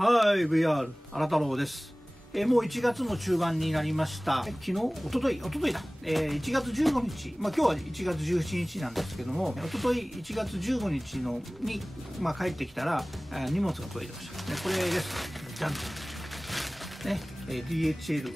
はい VR 荒太郎です。え、もう1月の中盤になりました。昨日？おとといおとといだ、えー、1月15日。まあ今日は1月17日なんですけどもおととい1月15日のに、まあ、帰ってきたら、え、荷物が届いてました、ね、これです。じゃんね、えー、DHL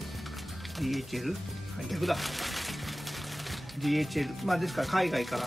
DHL、はい、逆だ。DHL まあですから海外から。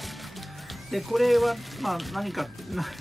でこれはまあ何か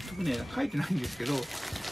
特に書いてないんですけど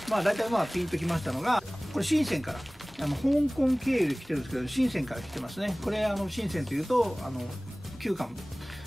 まあ大体まあピンときましたのがこれ深センから。あの香港経由で来てるんですけど深センから来てますね。これあの深センというとあの旧館。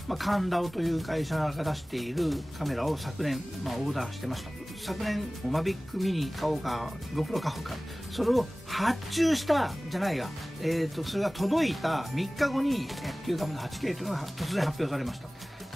まあ、カンダオという会社が出しているカメラを昨年、まあ、オーダーしてました。昨年マビックミニ買おうか GoPro 買おうか。それを発注したじゃないが、えーと、それが届いた3日後に旧カメの 8K というのが突然発表されました。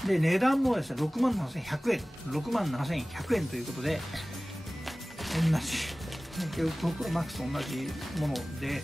で値段もですね6万7100円。6万7100円ということで同じ。GoPro Max と同じもので、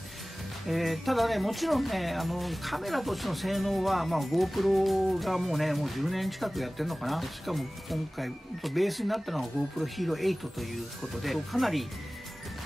えー、ただねもちろんねあのカメラとしての性能は、まあ、GoPro がもうねもう10年近くやってるのかな。しかも今回ベースになったのは GoPro Hero 8ということでかなり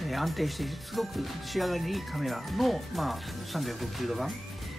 え安定してすごく仕上がりのいいカメラの、まあ、360度版。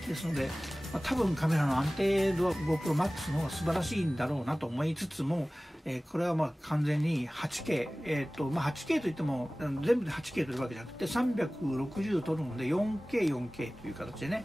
ですのでまあ、多分カメラの安定度は GoProMax の方が素晴らしいんだろうなと思いつつも、えー、これはまあ完全に 8K、えーとまあ、8K といっても全部で 8K というわけじゃなくて360撮るので 4K4K という形でね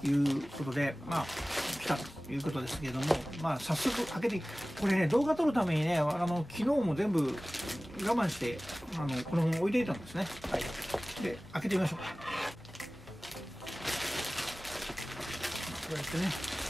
ということでまあ来たということですけれどもまあ早速開けてこれね動画撮るためにねあの昨日も全部我慢してあのこのまま置いていたんですね。はい。で開けてみましょう。こうやってね。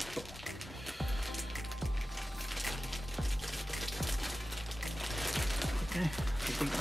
ね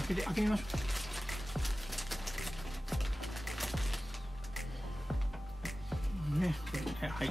開けて開けみましょう。ねこれねはい。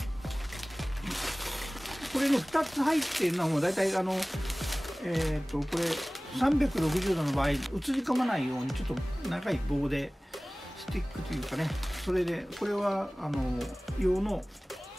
これね2つ入ってるのはもう大体あのえっ、ー、とこれ360度の場合映り込まないようにちょっと長い棒でスティックというかね。それでこれはあの用の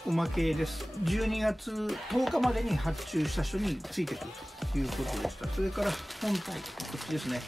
おまけです。12月10日までに発注した人についてくるということでした。それから本体こっちですね。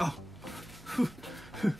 あふっふっ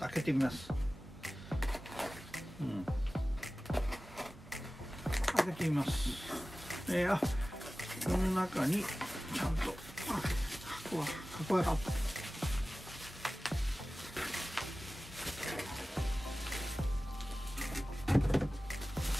開けてみます。うん。開けてみます。えー、あこの中にちゃんと箱は箱があった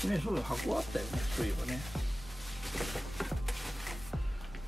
ねそうだ箱あったよねそういえばね。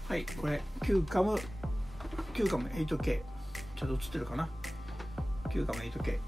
はいこれ9カム9カム 8K ちょっと映ってるかな？9カム 8K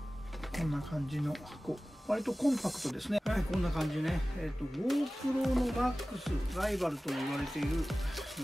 こんな感じの箱。割とコンパクトですね。はいこんな感じね。えっ、ー、と GoPro の MAX ライバルとも言われている。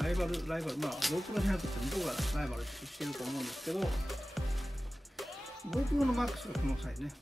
ライバルライバルまあ GoPro じゃなくて向こうがライバルしてると思うんですけど。GoPro の MAX がこの際ね。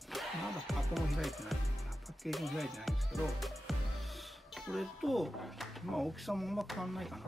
まだ箱も開いてない。パッケージも開いてないんですけどこれとまあ大きさもあんま変わんないかな。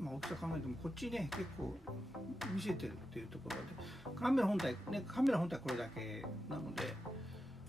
まあ、大きさ考えてもこっちね結構見せてるっていうところでカメラ本体ねカメラ本体これだけなので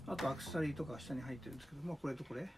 あとアクセサリーとか下に入ってるんですけどまあこれとこれ。こ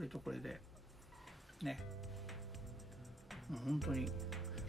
れとこれでね。もう本当に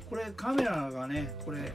これカメラがねこれ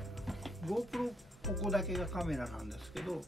GoPro ここだけがカメラなんですけどこ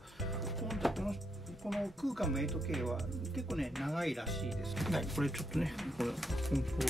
のこの空間の 8K は結構ね長いらしいです、はい、これちょっとねこれ本当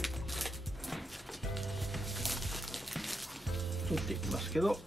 取っていきますけど。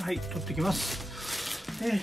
はい取ってきます。え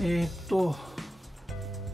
えー、っと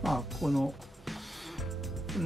まあこの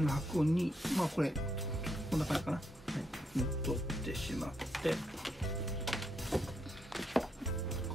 箱にまあこれこんな感じかな、はい、取ってしまって。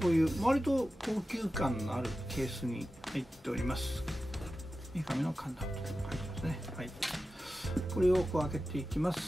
こういう割と高級感のあるケースに入っております。三上の神田と書いてますね。はい。これをこう開けていきます。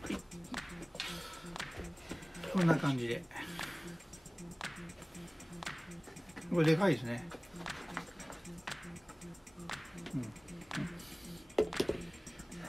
はい。こんな感じで。これでかいですね。うん、こ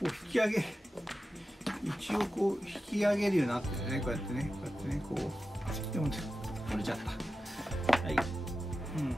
う引き上げ。一応こう引き上げるようになってるね。こうやってね。こうやってねこう。でも取れちゃったはい。うん。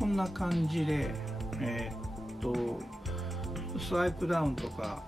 こんな感じでえー、っとスワイプダウンとか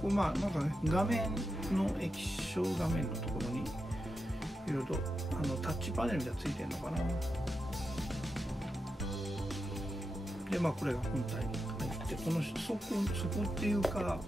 こうまあなんかね画面の液晶画面のところにいろいろとあのタッチパネルみたいなついてるのかな。でまあこれが本体に入ってこの底底っていうか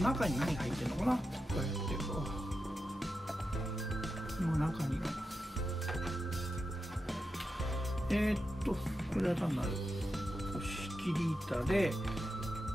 中に何入ってるのかな？こうやってこう。の中に。えー、っとこれは単なる仕切り板で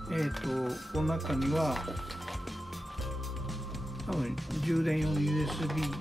えー、っとこの中には多分充電用の USB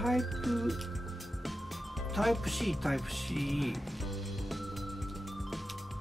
タイプタイプ C タイプ C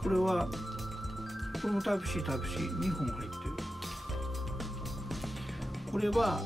これはこれもタイプ C タイプ C2 本入ってる。これは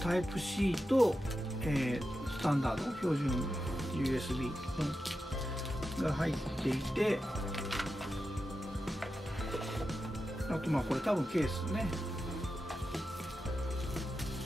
タイプ C と、えー、スタンダード標準 USB が入っていてあとまあこれ多分ケースね。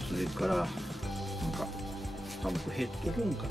それからなんか多分ヘッドホンかな。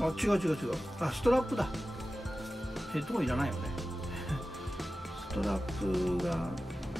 あ違う違う違う。あストラップだ。ヘッドホンいらないよね。ストラップが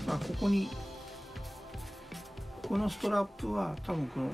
あここにこのストラップは多分この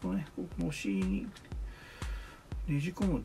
このねこのお尻にねじ込むね。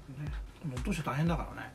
落として大変だからね、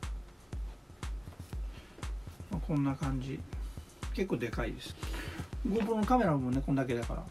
まあ、こんな感じ。結構でかいです。GoPro のカメラもねこんだけだから。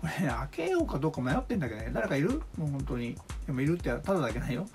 これ、ね、開けようかどうか迷ってんだけどね。誰かいる？もう本当に。でもいるってただだけないよ。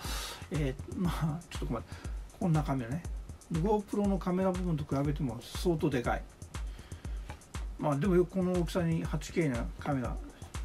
えー、まあちょっとごめんこんなカメラね。GoPro のカメラ部分と比べても相当でかい。まあでもよくこの大きさに 8K なカメラ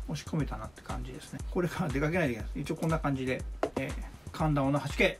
押し込めたなって感じですね。これから出かけないといけない。一応こんな感じで、えー寒暖の 8K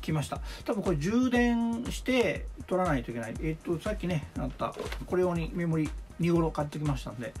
来ました。多分これ充電して取らないといけない。えっ、とさっきねあったこれ用にメモリ2頃買ってきましたんで。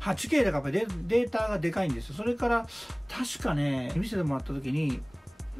8K だからやっぱデータがでかいんですよそれから確かね見せてもらった時に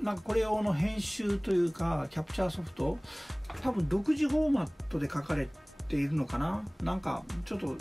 なんかこれ用の編集というかキャプチャーソフト多分独自フォーマットで書かれているのかななんかちょっと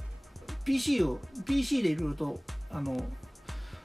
PC を PC でいろいろとあの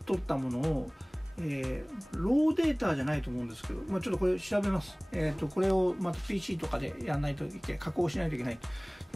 撮ったものをえー、ローデータじゃないと思うんですけど、まあ、ちょっとこれ調べます。えっ、ー、と、これをまた PC とかでやらないといけない、加工しないといけない。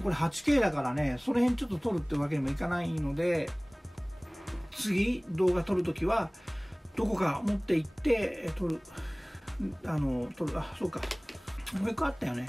これ 8K だからね、その辺ちょっと撮るってわけにもいかないので、次動画撮るときは、どこか持って行って撮る、あの、撮る、あ、そうか。もう一個あったよね。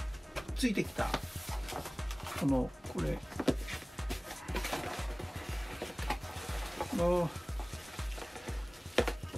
ついてきた、この、これ。あ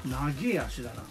長え足だな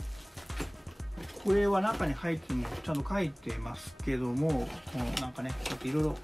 これは中に入ってもちゃんと書いてますけどもこのなんかねちょっといろいろ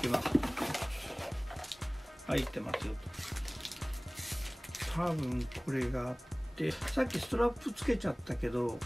入ってます入ってますよと。多分これがあってさっきストラップつけちゃったけど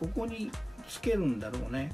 ここにつけるんだろうね。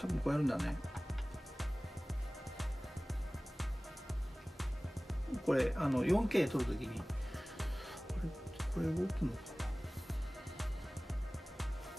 多分こうやるんだね。これあの 4K 撮るときに。これこれ動くのか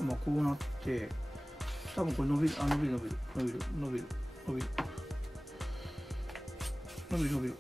まあこうなって。多分これ伸びるあ伸びる伸びる伸びる伸びる伸びる。伸びる伸びる。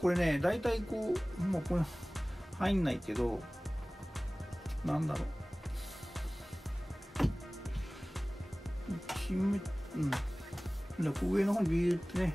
これね大体こうもうこれ入んないけどなんだろう。決うん。で上の方にビューってね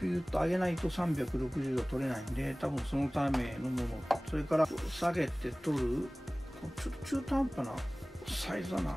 ビューッと上げないと360度取れないんで多分そのためのもの。それから下げて取る。ちょっと中途半端なサイズだな。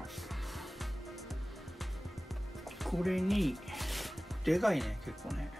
これにでかいね結構ね。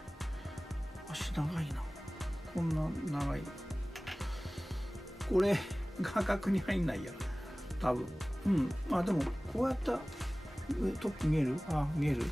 足長いな。こんな長い。これ画角に入んないや多分。うん。まあでもこうやった。トップ見える？あ見える。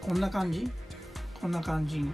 こんな感じ？こんな感じ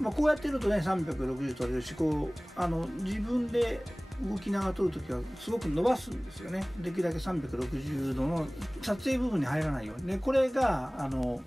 まあ、こうやってるとね360撮れるしこうあの自分で動きながら撮るときはすごく伸ばすんですよね。できるだけ360度の撮影部分に入らないように。でこれがあの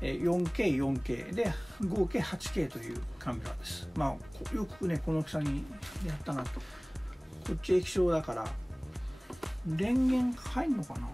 4K4K 4K で合計 8K というカメラです。まあよくねこの大きさにやったなと。こっち液晶だから電源入んのかな？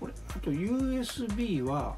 これあと USB は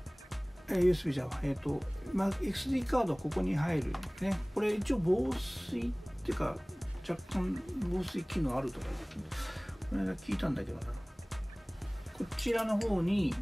USB じゃあえっ、と、まあ、SD カードはここに入るね。これ一応防水っていうか若干防水機能あるとかこの間聞いたんだけどな。こちらの方に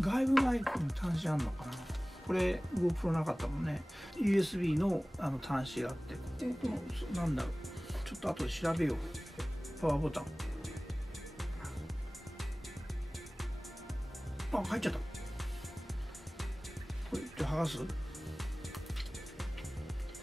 外部マイクの端子あんのかな。これ GoPro なかったもんね USB のあの端子があってこのなんだろうちょっと後で調べよう。パワーボタン。あ入っちゃった。これ剥がす？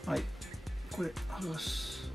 はい。これ剥がす。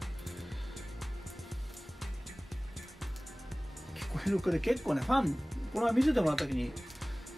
聞こえるこれ結構ねファンこの前見せてもらった時に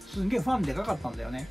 すんげえファンでかかったんだよね。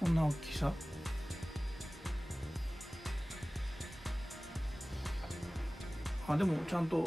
こんな大きさ。あでもちゃんと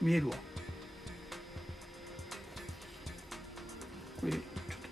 見えるわ。これちょっと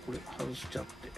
これ外しちゃって。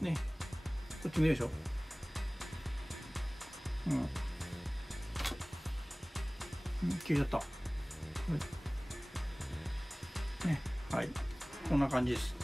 ね。こっち見えるでしょ。うん。うん消えちゃった。はいねはい。こんな感じです。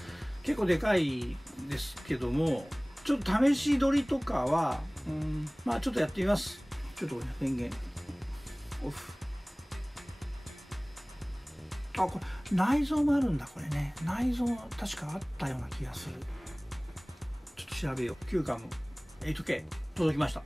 結構でかいですけどもちょっと試し撮りとかはうんまあちょっとやってみます。ちょっと電源。オフ。あこれ内蔵もあるんだこれね。内蔵確かあったような気がする。調べよう。Q カム 8K 届きました。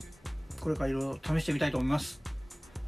これからいろいろ試してみたいと思います。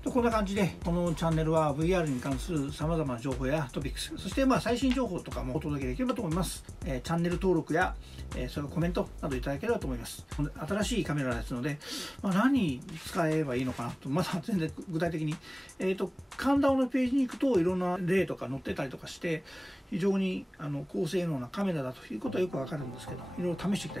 とこんな感じでこのチャンネルは VR に関するさまざまな情報やトピックスそしてまあ最新情報とかもお届けできればと思います、えーチャンネル登録や、えーそれコメントなどいただければと思います。新しいカメラですので、まあ、何使えばいいのかなと。まだ全然具体的に。えー、と神田のページに行くといろんな例とか載ってたりとかして非常にあの高性能なカメラだということはよくわかるんですけどいろいろ試していきた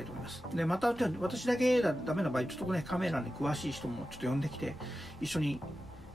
いと思います。でまたじゃ私だけだダメな場合ちょっとねカメラに詳しい人もちょっと呼んできて一緒に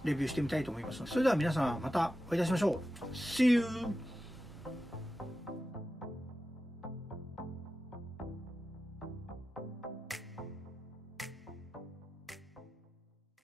レビューしてみたいと思いますそれでは皆さんまたお会いいたしましょう。See you!